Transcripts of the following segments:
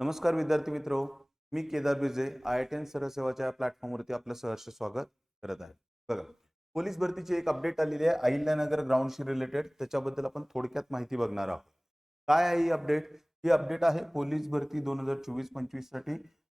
नमस्कार विद्यार्थी मित्र मी Kedar Bije I T N सरसेवाच्या प्लॅटफॉर्मवरती आपलं सहर्ष स्वागत करत आहे. बघा पोलीस भरतीची एक अपडेट आलेली आहे अहिल्यानगर ग्राउंडशी रिलेटेड त्याच्याबद्दल आपण थोडक्यात माहिती बघणार आहोत. काय आहे ही अपडेट ही अपडेट आहे पोलीस भरती दोन हजार चोवीस पंचवीससाठी.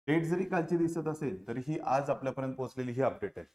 डेट जरी कालची दिसत असेल तरी ही आज आपल्यापर्यंत पोहोचलेली ही अपडेट आहे.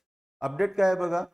अपडेट काय आहे बघा?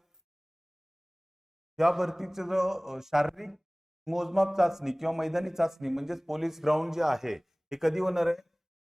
या भरतीचं जो शारीरिक मोजमाप चाचणी किंवा मैदानी चाचणी म्हणजेच पोलीस ग्राउंड जे आहे हे कधी होणार आहे?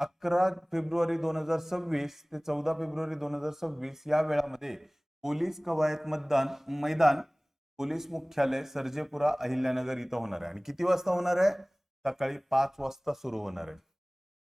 अकरा फेब्रुवारी दोन हजार सव्वीस ते चौदा फेब्रुवारी दोन हजार सव्वीस या वेळामध्ये पोलीस कवायत मतदान मैदान पोलीस मुख्यालय सर्जेपुरा अहिल्यानगर इथं होणार आहे. आणि किती वाजता होणार आहे? सकाळी पाच वाजता सुरू होणार आहे.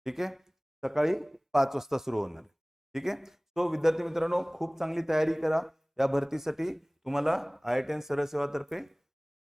ठीक आहे? सकाळी पाच वाजता सुरू होणार आहे. ठीक आहे? सो विद्यार्थी मित्रांनो खूप चांगली तयारी करा. या भरतीसाठी तुम्हाला आय टी एन सरसेवातर्फे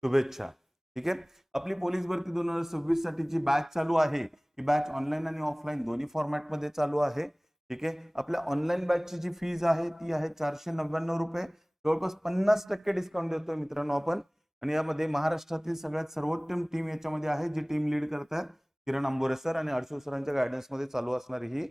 शुभेच्छा. ठीक आहे? आपली पोलीस भरती दोन हजार सव्वीससाठी जी बॅच चालू आहे. ही बॅच ऑनलाईन आणि ऑफलाईन दोन्ही फॉर्मॅटमध्ये चालू आहे. ठीक आहे? आपल्या ऑनलाईन बॅचची जी फीज आहे ती आहे चारशे नव्याण्णव रुपये. जवळपास पन्नास टक्के डिस्काउंट देतोय मित्रांनो आपण. आणि यामध्ये महाराष्ट्रातील सगळ्यात सर्वोत्तम टीम याच्यामध्ये आहे जी टीम लीड करतात किरण आंबोरे सर आणि अर्शू सरांच्या गायडन्समध्ये चालू असणारी ही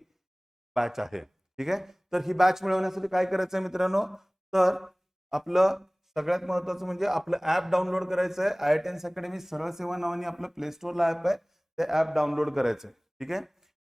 बॅच आहे. ठीक आहे? तर ही बॅच मिळवण्यासाठी काय करायचं आहे मित्रांनो? तर आपलं सगळ्यात महत्वाचं म्हणजे आपलं ऍप डाउनलोड करायचं आहे आय टेन्स अकॅडमी सरळ सेवा नावाने आपलं प्ले स्टोअरला ऍप आहे. ते ऍप डाउनलोड करायचं आहे ठीक आहे?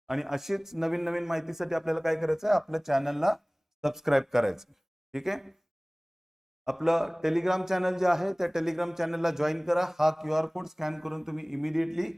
आणि अशीच नवीन नवीन माहितीसाठी आपल्याला काय करायचं आहे आपल्या चॅनलला सबस्क्राईब करायचं ठीक आहे? आपलं टेलिग्राम चॅनल जे आहे त्या टेलिग्राम चॅनलला जॉईन करा. हा क्यू आर कोड स्कॅन करून तुम्ही इमिडिएटली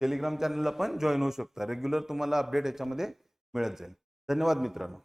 टेलिग्राम चॅनलला पण जॉईन होऊ शकता. रेग्युलर तुम्हाला अपडेट याच्यामध्ये मिळत जाईल. धन्यवाद मित्रांनो.